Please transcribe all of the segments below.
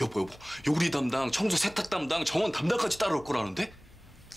여보 여보 요리 담당 청소 세탁 담당 정원 담당까지 따라올 거라는데?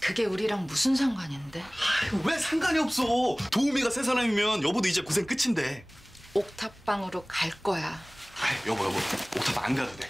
그게 우리랑 무슨 상관인데? 아이고, 왜 상관이 없어 도우미가 세 사람이면 여보도 이제 고생 끝인데 옥탑방으로 갈 거야. 아이 여보 여보 옥탑 안 가도 돼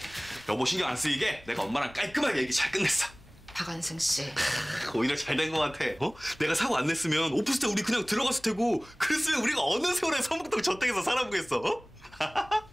여보 신경 안 쓰이게 내가 엄마랑 깔끔하게 얘기 잘 끝냈어 박완승 씨. 오히려 잘된거 같아 어? 내가 사고 안 냈으면 오피스텔 우리 그냥 들어갔을 테고 그랬으면 우리가 어느 세월에 서북동 저택에서 살아보겠어 어?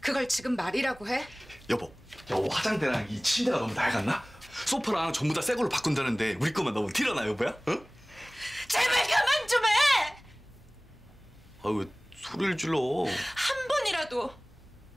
그걸 지금 말이라고 해? 여보, 여보 화장대랑 이 침대가 너무 낡았나? 소파랑 전부 다 새 걸로 바꾼다는데 우리 것만 너무 티라나 여보야? 어? 제발 그만 좀 해! 아왜 소리를 질러? 한 번이라도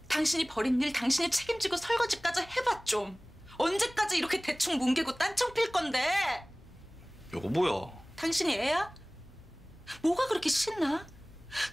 당신이 버린 일 당신이 책임지고 설거지까지 해봐 좀. 언제까지 이렇게 대충 뭉개고 딴청 필 건데? 여보 뭐야? 당신이 애야? 뭐가 그렇게 신나?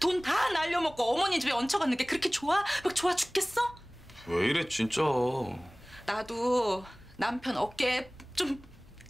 돈 다 날려먹고 어머니 집에 얹혀갔는 게 그렇게 좋아? 막 좋아 죽겠어? 왜 이래 진짜? 나도 남편 어깨에 좀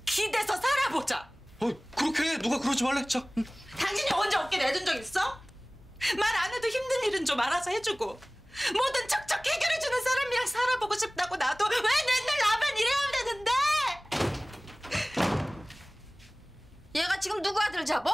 기대서 살아보자. 어 그렇게 해. 누가 그러지 말래? 자, 응. 당신이 언제 어깨 내준 적 있어? 말 안 해도 힘든 일은 좀 알아서 해주고 뭐든 척척 해결해주는 사람이랑 살아보고 싶다고 나도 왜 맨날 나만 이래야 되는데? 얘가 지금 누구 아들 잡어?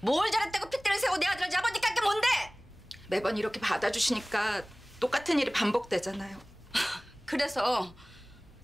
뭘 잘했다고 핏대를 세우고 내 아들을 잡으니까 그게 뭔데? 매번 이렇게 받아주시니까 똑같은 일이 반복되잖아요. 그래서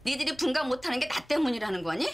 니들이 분간 못하는 게 나 때문이라는 거니?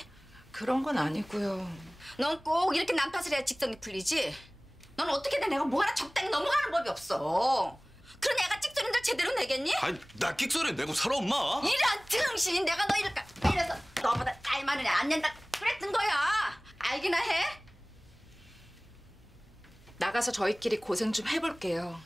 그런 건 아니고요. 넌 꼭 이렇게 남 탓을 해야 직성이 풀리지? 넌 어떻게든 내가 뭐 하나 적당히 넘어가는 법이 없어. 그런 애가 찍소리들 제대로 내겠니? 아니 나 끽소리 내고 살아 엄마. 이런 등신 내가 너 이럴까 이래서 너보다 나이 많은 애 안 낸다 그랬던 거야 알기나 해? 나가서 저희끼리 고생 좀 해볼게요.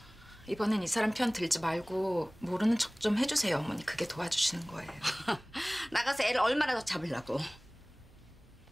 이번엔 이 사람 편 들지 말고 모르는 척 좀 해주세요, 어머니. 그게 도와주시는 거예요. 나가서 애를 얼마나 더 잡으려고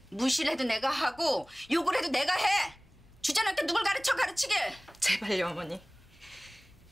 무시를 해도 내가 하고 욕을 해도 내가 해 주제넘게 누굴 가르쳐 가르치길 제발요, 어머니.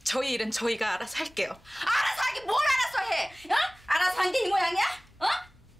저희 일은 저희가 알아서 할게요. 알아서 하기 뭘 알아서 해 어? 알아서 한 게 이 모양이야? 어?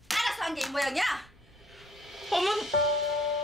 알아서 한 게 이 모양이야? 어머니.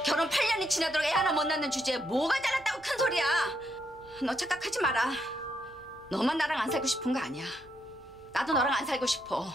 결혼 8년이 지나도록 애 하나 못 낳는 주제에 뭐가 잘났다고 큰 소리야 너 착각하지 마라 너만 나랑 안 살고 싶은 거 아니야. 나도 너랑 안 살고 싶어.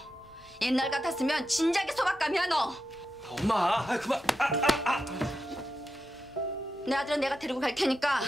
옛날 같았으면 진작에 소박감이야 너 엄마, 아 그만. 아, 내 아들은 내가 데리고 갈 테니까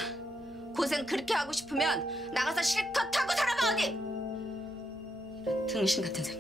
고생 그렇게 하고 싶으면 나가서 실컷 하고 살아봐 어디 이런 등신 같은 새끼